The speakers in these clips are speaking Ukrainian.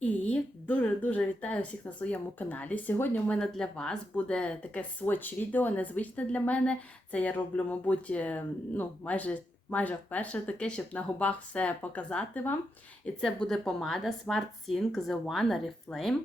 І дуже-дуже вітаю всіх на своєму каналі. Сьогодні у мене для вас буде таке своч відео, незвичне для мене. Це я роблю, мабуть, е, ну, майже, майже вперше таке, щоб на губах все показати вам. І це буде помада Smart Sync The One Oriflame.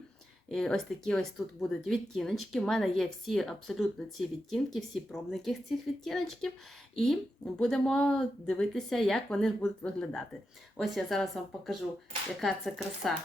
І ось такі ось тут будуть відтіночки. У мене є всі абсолютно ці відтінки, всі пробники цих відтіночків. І будемо дивитися, як вони будуть виглядати. Ось я зараз вам покажу, яка це краса.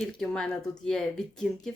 Скільки в мене тут є відтінків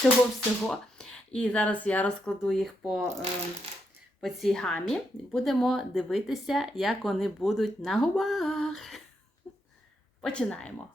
цього всього. І зараз я розкладу їх по, е, по цій гамі. Будемо дивитися, як вони будуть на губах. Починаємо.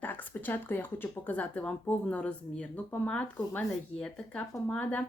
Так, спочатку я хочу показати вам повнорозмірну помадку. В мене є така помада.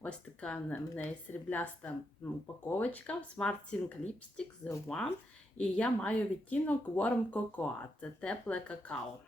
Ось така в неї срібляста упаковочка. Smart Sync Lipstick The One. І я маю відтінок Warm Cocoa, це тепле какао.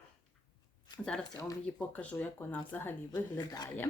Зараз я вам її покажу, як вона взагалі виглядає.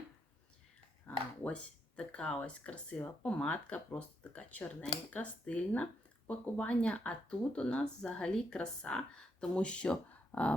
Ось така ось красива помадка, просто така чорненька, стильна пакування. А тут у нас взагалі краса, тому що,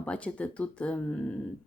бачите, тут ем,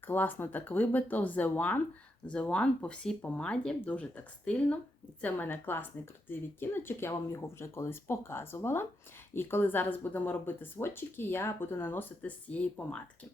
класно так вибито The One. The One по всій помаді, дуже так стильно. Це в мене класний крутий відтіночок, я вам його вже колись показувала. І коли зараз будемо робити сводчики, я буду наносити з цієї помадки.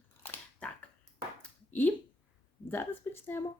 Так, і зараз почнемо.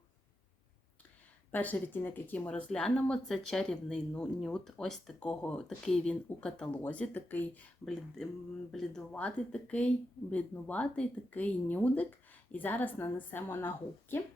Перший відтінок, який ми розглянемо, це чарівний нюд. Ось такого, такий він у каталозі, такий блід, блідуватий, такий, бліднуватий, такий нюдик. І зараз нанесемо на губки.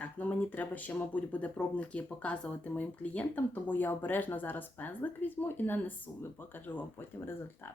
Так, ну мені треба ще, мабуть, буде пробники показувати моїм клієнтам, тому я обережно зараз пензлик візьму і нанесу, і покажу вам потім результат.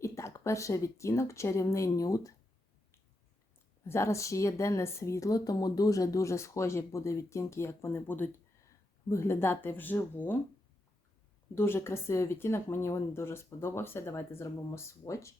І так, перший відтінок чарівний нюд. Зараз ще є денне світло, тому дуже-дуже схожі буде відтінки, як вони будуть виглядати вживу. Дуже красивий відтінок, мені він дуже сподобався. Давайте зробимо сводч.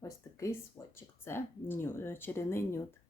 Ось такий сводчик. Це ню, чарівний нюд.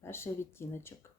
Перший відтіночок.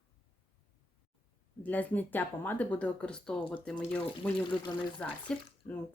Для зняття помади буду використовувати мій улюблений засіб.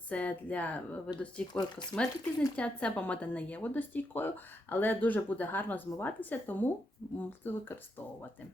Це для водостійкої косметики зняття. Ця помада не є водостійкою, але дуже буде гарно змиватися, тому можете використовувати.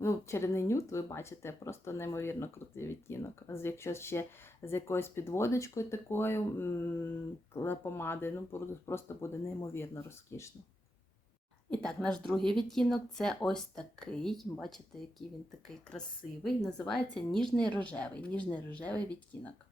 Ну, Чарівний нюд, ви бачите, просто неймовірно крутий відтінок. Якщо ще з якоюсь підводочкою такою помади, ну просто буде неймовірно розкішно. І так, наш другий відтінок це ось такий. Бачите, який він такий красивий. Називається ніжний рожевий. Ніжний рожевий відтінок.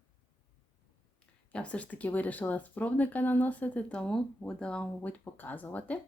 Я все ж таки вирішила з пробника наносити, тому буду вам, мабуть, показувати.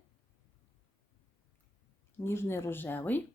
Ніжний рожевий.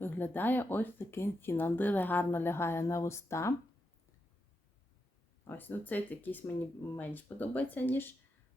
Виглядає ось такий відтінок. Дуже гарно лягає на вуста. Ось, ну цей якийсь мені менш подобається, ніж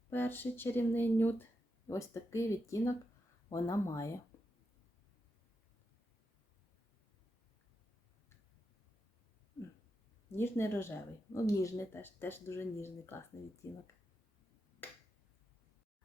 перший чарівний нюд. Ось такий відтінок вона має. Ніжний рожевий. Ну, ніжний теж, теж дуже ніжний, класний відтінок.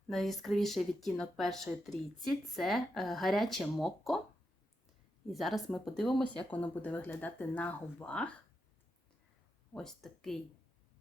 Найяскравіший відтінок першої трійці це е, гаряче мокко. І зараз ми подивимося, як воно буде виглядати на губах. Ось такий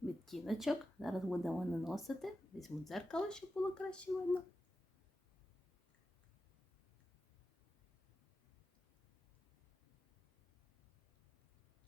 відтіночок. Зараз будемо наносити. Візьму дзеркало, щоб було краще видно.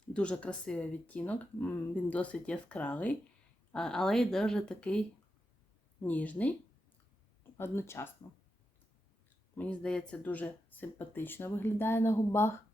Дуже красивий відтінок, він досить яскравий, але й дуже такий ніжний одночасно. Мені здається, дуже симпатично виглядає на губах.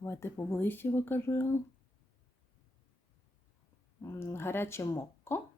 Давайте поближче покажу. Гаряче мокко.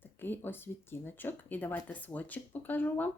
Такий ось відтіночок. І давайте сводчик покажу вам.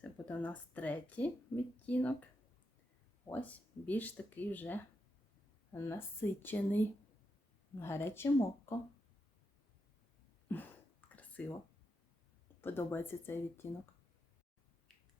Це буде у нас третій відтінок. Ось більш такий вже насичений. Гаряче мокко. Красиво. Подобається цей відтінок.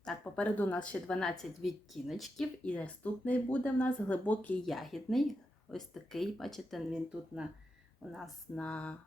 Так, попереду у нас ще 12 відтіночків, і наступний буде в нас глибокий ягідний. Ось такий, бачите, він тут на, у нас на,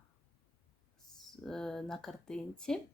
на картинці.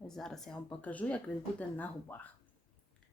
Зараз я вам покажу, як він буде на губах.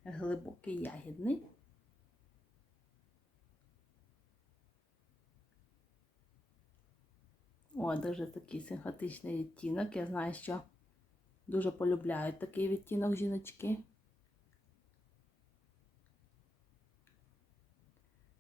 Глибокий ягідний. О, дуже такий симпатичний відтінок. Я знаю, що дуже полюбляють такий відтінок жіночки.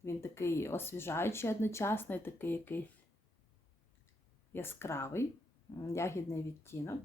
Він такий освіжаючий одночасно і такий якийсь яскравий, ягідний відтінок.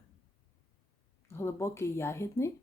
Глибокий ягідний.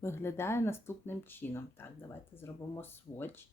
Виглядає наступним чином. Так, давайте зробимо сводч.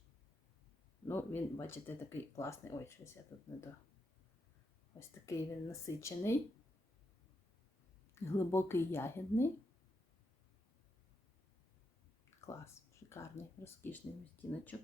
Ну, він, бачите, такий класний. Ой, щось я тут не до. Ось такий він насичений, глибокий ягідний. Клас, шикарний, розкішний відтіночок.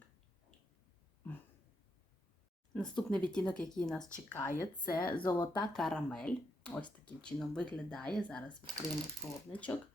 Наступний відтінок, який нас чекає, це золота карамель. Ось таким чином виглядає. Зараз відкриємо пробничок.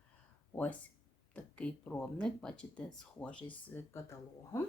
Ось такий пробник, бачите, схожий з каталогом.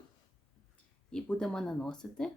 І будемо наносити.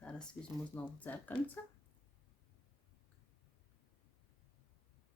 Зараз візьму знову дзеркальце.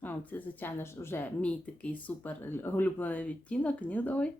А, це, звичайно вже мій такий супер улюблений відтінок, нюдовий.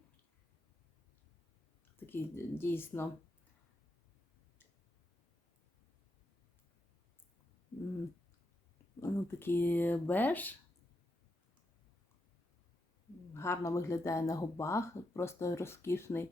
Такий дійсно. Ну, такий беж. Гарно виглядає на губах, просто розкішний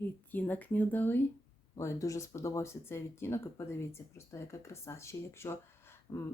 відтінок нюдовий. Ой, дуже сподобався цей відтінок. І подивіться, просто яка краса. Ще якщо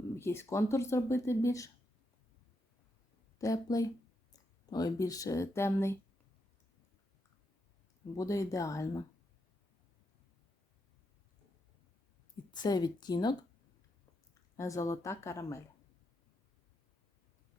якийсь контур зробити більш теплий, ой, більш е, темний, буде ідеально. І це відтінок золота карамель.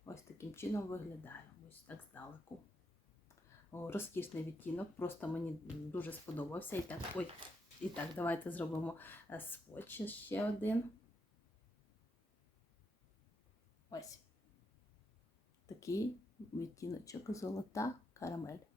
Ось таким чином виглядає. Ось так здалеку. Розкішний відтінок, просто мені дуже сподобався. І так, ой, і так, давайте зробимо е, сводч ще один. Ось. Такий відтіночок золота карамель.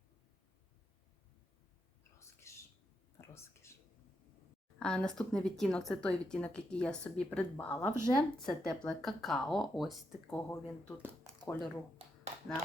Наступний відтінок це той відтінок, який я собі придбала вже. Це тепле какао. Ось такого він тут кольору на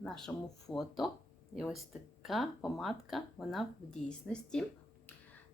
нашому фото. І ось така помадка, вона в дійсності.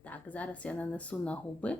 Так, зараз я нанесу на губи.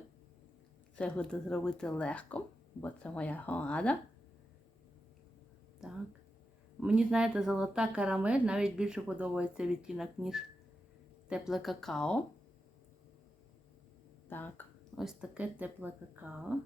Це буде зробити легко, бо це моя гамада. Так. Мені, знаєте, золота карамель навіть більше подобається відтінок, ніж тепле какао. Так, ось таке тепле какао.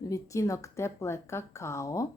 Відтінок тепле какао.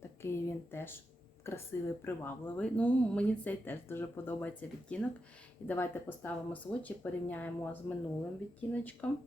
Такий він теж красивий, привабливий. Ну, мені цей теж дуже подобається відтінок. І давайте поставимо сводчі, порівняємо з минулим відтіночком.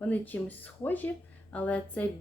Вони чимось схожі, але цей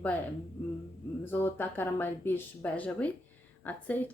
золота карамель більш бежевий, а цей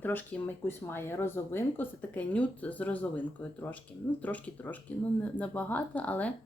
трошки якусь має розовинку. Це таке нюд з розовинкою трошки. Ну, трошки-трошки. Ну, не набагато, але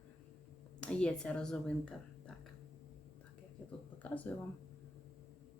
є ця розовинка. Так, так як я тут показую вам.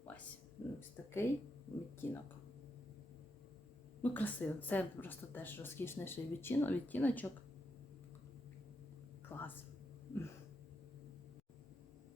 Ось, ось такий відтінок. Ну, красиво. Це просто теж розкішніший відтіночок. Клас.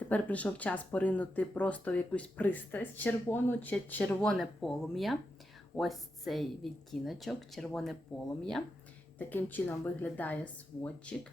Тепер прийшов час поринути просто в якусь пристрасть червону чи червоне полум'я. Ось цей відтіночок, червоне полум'я. Таким чином виглядає сводчик.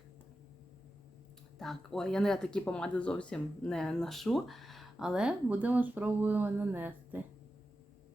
Так, ой, я не такі помади зовсім не ношу, але будемо спробуємо нанести.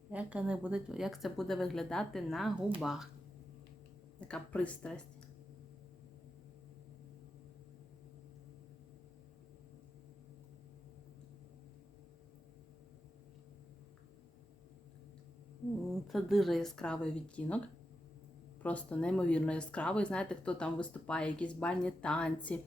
Як, вони будуть, як це буде виглядати на губах? Така пристрасть. Це дуже яскравий відтінок. Просто неймовірно яскравий. Знаєте, хто там виступає, якісь бальні танці.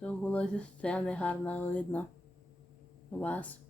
Це було зі сцени гарно видно вас.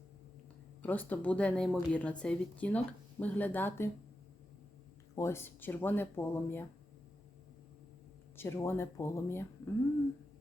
Просто буде неймовірно цей відтінок виглядати. Ось, червоне полум'я. Червоне полум'я.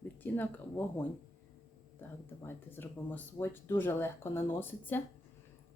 Відтінок вогонь. Так, давайте зробимо сводч. Дуже легко наноситься.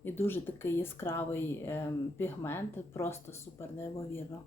І дуже такий яскравий ем, пігмент. Просто супер неймовірно.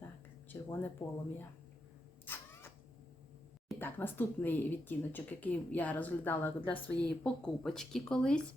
Так, червоне полум'я. І так, наступний відтіночок, який я розглядала для своєї покупочки колись.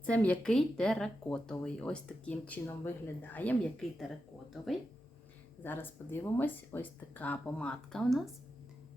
Це м'який теракотовий. Ось таким чином виглядає м'який теракотовий. Зараз подивимось, ось така помадка у нас.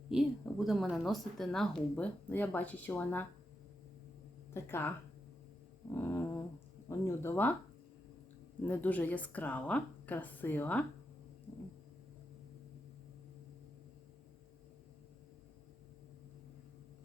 І будемо наносити на губи. Ну, Я бачу, що вона така нюдова, не дуже яскрава, красива.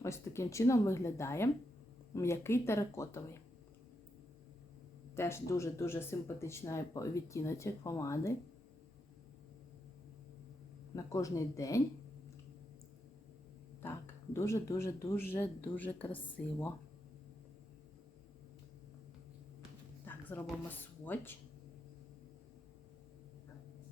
Ось таким чином виглядає м'який теракотовий. Теж дуже-дуже симпатична відтіночок помади. На кожний день. Так, дуже-дуже-дуже-дуже красиво. Так, зробимо сводч.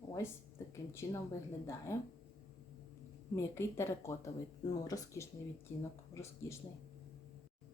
Ось таким чином виглядає. М'який теракотовий. Ну, розкішний відтінок, розкішний.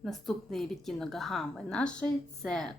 Наступний відтінок гами нашої це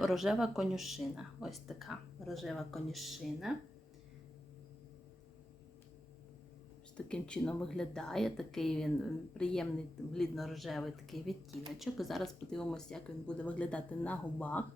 рожева конюшина. Ось така рожева конюшина. Ось таким чином виглядає. Такий він приємний блідно-рожевий такий відтіночок. Зараз подивимося, як він буде виглядати на губах.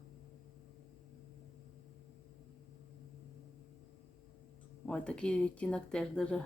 Ой, такий відтінок теж дуже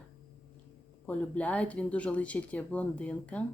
полюбляють. Він дуже личить блондинка.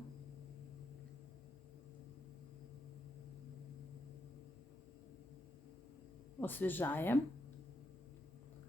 Освіжає.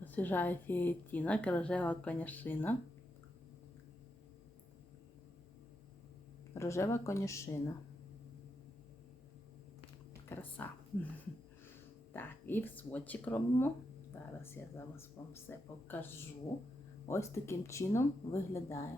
Освіжає цей відтінок, рожева коняшина. Рожева конюшина. Краса. Так, і в сводчик робимо. Зараз я зараз вам все покажу. Ось таким чином виглядає.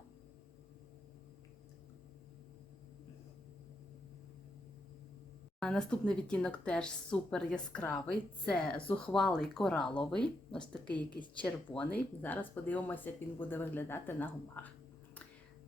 Наступний відтінок теж супер яскравий. Це зухвалий кораловий, ось такий якийсь червоний. Зараз подивимося, як він буде виглядати на губах.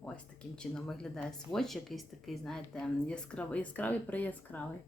Ось таким чином виглядає сводч, якийсь такий, знаєте, яскравий, яскравий прияскравий.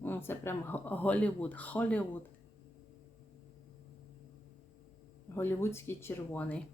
Ну, Це прям Го- Голівуд, Холівуд. Голівудський червоний.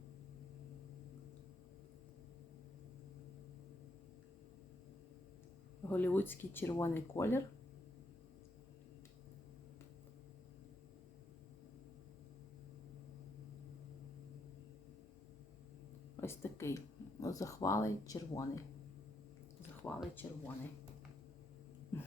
Голівудський червоний колір. Ось такий ну, захвалий червоний. Захвалий червоний.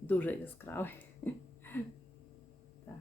Дуже яскравий. Так.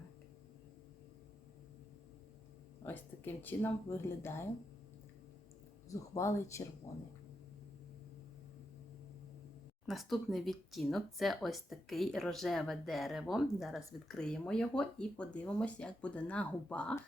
Ось таким чином виглядає зухвалий червоний. Наступний відтінок це ось такий рожеве дерево. Зараз відкриємо його і подивимося, як буде на губах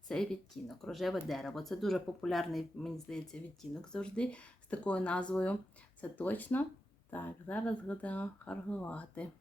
цей відтінок. Рожеве дерево. Це дуже популярний, мені здається, відтінок завжди з такою назвою. Це точно. Так, зараз будемо харгувати.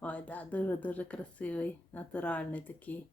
Ой, да, дуже-дуже красивий, натуральний такий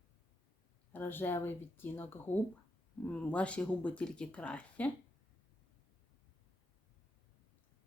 рожевий відтінок губ. Ваші губи тільки краще.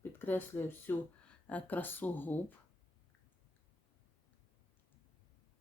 Підкреслює всю е, красу губ.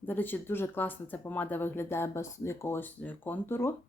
До речі, дуже класно ця помада виглядає без якогось е, контуру.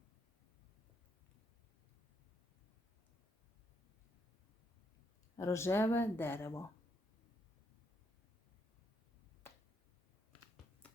Рожеве дерево.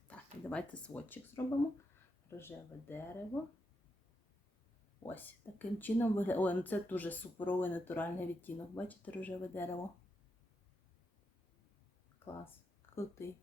Так, давайте сводчик зробимо. Рожеве дерево. Ось, таким чином виглядає. Ой, ну це дуже суперовий натуральний відтінок. Бачите, рожеве дерево. Клас, крутий.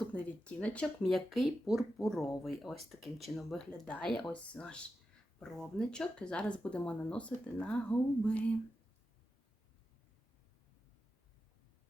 Наступний відтіночок м'який пурпуровий. Ось таким чином виглядає. Ось наш пробничок. І зараз будемо наносити на губи.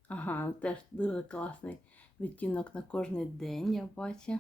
Ага, теж дуже класний відтінок на кожний день, я бачу.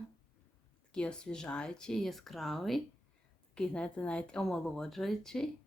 Такий освіжаючий, яскравий. Такий, знаєте, навіть омолоджуючий.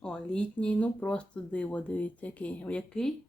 О, літній, ну просто диво, дивіться, який. Який?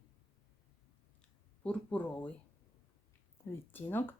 Пурпуровий. Відтінок.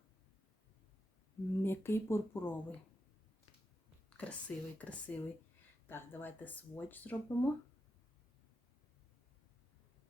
М'який пурпуровий. Красивий, красивий. Так, давайте сводч зробимо.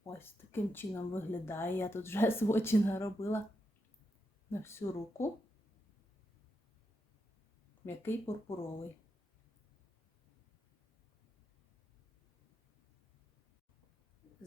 Ось таким чином виглядає. Я тут вже сводчі наробила на всю руку. М'який пурпуровий.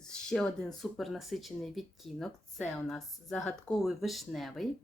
Ще один супер насичений відтінок. Це у нас загадковий вишневий.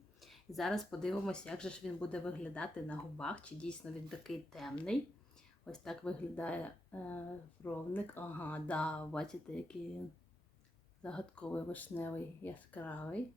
Зараз подивимося, як же ж він буде виглядати на губах, чи дійсно він такий темний. Ось так виглядає е, бровник. Ага, да, бачите, який він загадковий вишневий яскравий.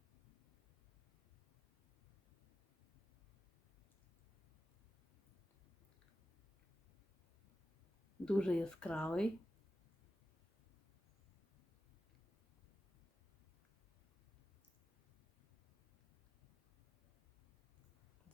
Дуже яскравий.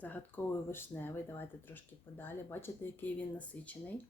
Загадковий вишневий. Давайте трошки подалі. Бачите, який він насичений.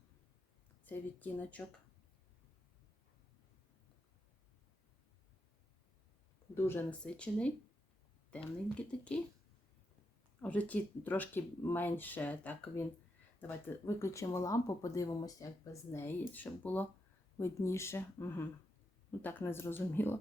Цей відтіночок. Дуже насичений, темненький такий. А вже ті трошки менше, так він. Давайте виключимо лампу, подивимося, як без неї, щоб було видніше. Угу. Ну так не зрозуміло.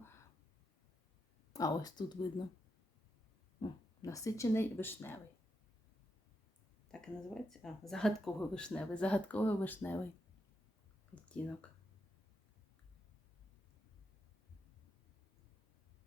А ось тут видно. Насичений вишневий. Так і називається? А, загадковий вишневий. Загадковий вишневий відтінок.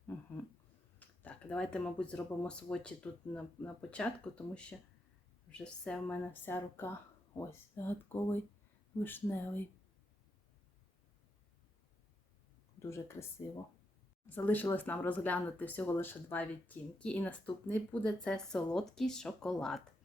Угу. Так, давайте, мабуть, зробимо сводчі тут на, на початку, тому що вже все в мене, вся рука. Ось, загадковий вишневий. Дуже красиво. Залишилось нам розглянути всього лише два відтінки. І наступний буде це солодкий шоколад.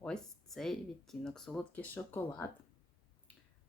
Ось цей відтінок, солодкий шоколад.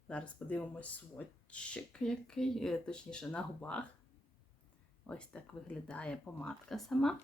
Зараз подивимось сводчик який, е, точніше, на губах. Ось так виглядає помадка сама.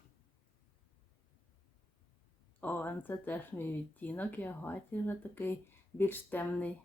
О, це теж мій відтінок, я вже такий більш темний.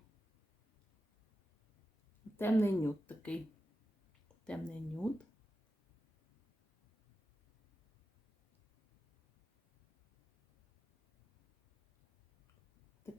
Темний нюд такий. Темний нюд.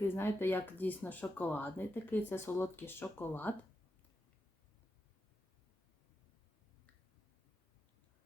Такий, знаєте, як дійсно шоколадний такий, це солодкий шоколад.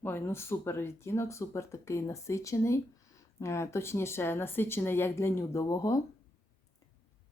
Ой, ну супер відтінок, супер такий насичений. Е, Точніше, насичений як для нюдового.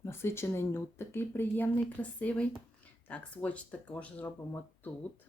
Насичений нюд такий приємний, красивий. Так, сводч також зробимо тут,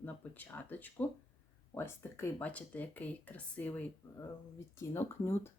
на початочку. Ось такий, бачите, який красивий е, відтінок, нюд.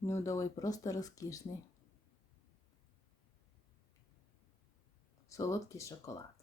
Нюдовий, просто розкішний. Солодкий шоколад.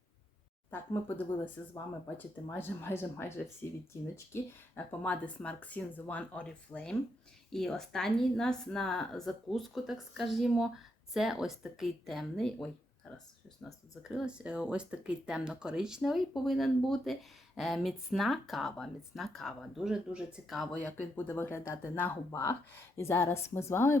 Так, ми подивилися з вами, бачите, майже майже майже всі відтіночки е, помади Smart Scenes One Oriflame. І останній нас на закуску, так скажімо, це ось такий темний. Ой, зараз щось у нас тут закрилось. Е, Ось такий темно-коричневий повинен бути. Е, Міцна кава. Міцна кава. Дуже-дуже цікаво, як він буде виглядати на губах. І зараз ми з вами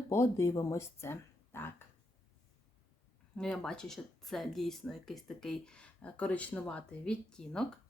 подивимось це. Так. Ну, я бачу, що це дійсно якийсь такий е, коричнуватий відтінок.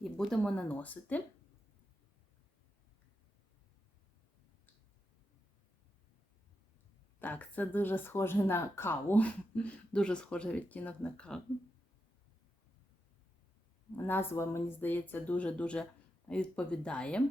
І будемо наносити. Так, це дуже схоже на каву. Дуже схожий відтінок на каву. Назва, мені здається, дуже-дуже відповідає.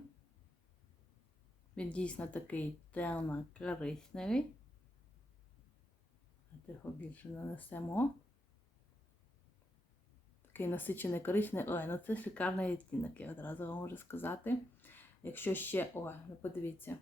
Він дійсно такий темно-коричневий. Його більше нанесемо. Такий насичений коричневий. Ой, ну це шикарний відтінок, я одразу вам можу сказати. Якщо ще, ой, ну подивіться,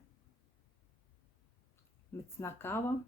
міцна кава,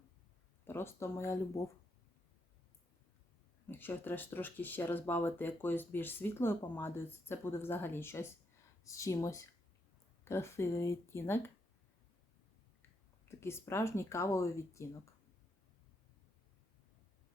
просто моя любов. Якщо треш трошки ще розбавити якоюсь більш світлою помадою, це буде взагалі щось з чимось. Красивий відтінок. Такий справжній кавовий відтінок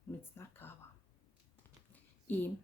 міцна кава. І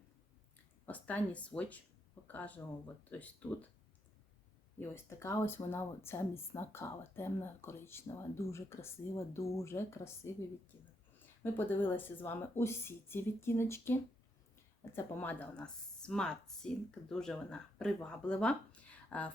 останній сводч покажемо от ось тут. І ось така ось вона, ця міцна кава, темна коричнева, дуже красива, дуже красивий відтінок. Ми подивилися з вами усі ці відтіночки. Ця помада у нас Smart Silk, дуже вона приваблива.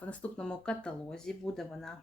В наступному каталозі буде вона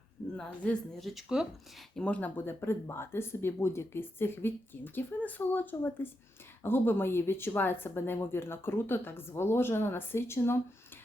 зі знижечкою, і можна буде придбати собі будь-який з цих відтінків і насолоджуватись. Губи мої відчувають себе неймовірно круто, так зволожено, насичено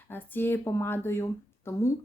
з цією помадою. Тому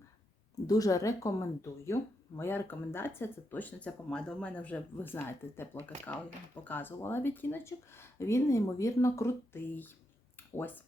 дуже рекомендую. Моя рекомендація це точно ця помада. У мене вже, ви знаєте, тепло какао я показувала відтіночок. Він неймовірно крутий. Ось.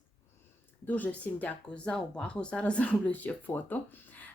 Дуже всім дякую за увагу. Зараз зроблю ще фото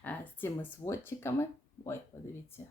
е, з цими сводчиками. Ой, подивіться,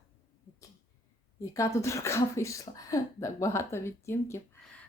яка тут рука вийшла. Так багато відтінків.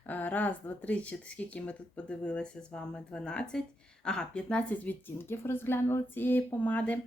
Е, Раз, два, три, чотири, скільки ми тут подивилися з вами? 12. Ага, 15 відтінків розглянули цієї помади.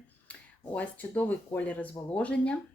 Ось чудовий колір зволоження.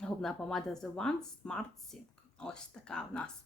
Губна помада The One Smart Silk. Ось така в нас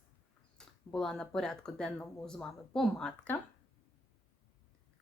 була на порядку денному з вами помадка.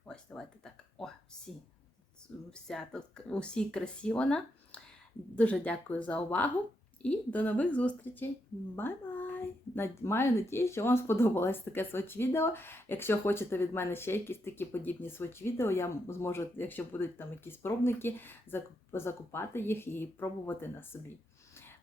Ось, давайте так. О, всі, вся тут, усі красі вона. Дуже дякую за увагу і до нових зустрічей. Бай-бай! Маю надію, що вам сподобалось таке своч відео. Якщо хочете від мене ще якісь такі подібні своч відео, я зможу, якщо будуть там якісь пробники, закупати їх і пробувати на собі.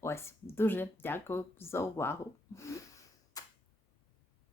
Ось, дуже дякую за увагу.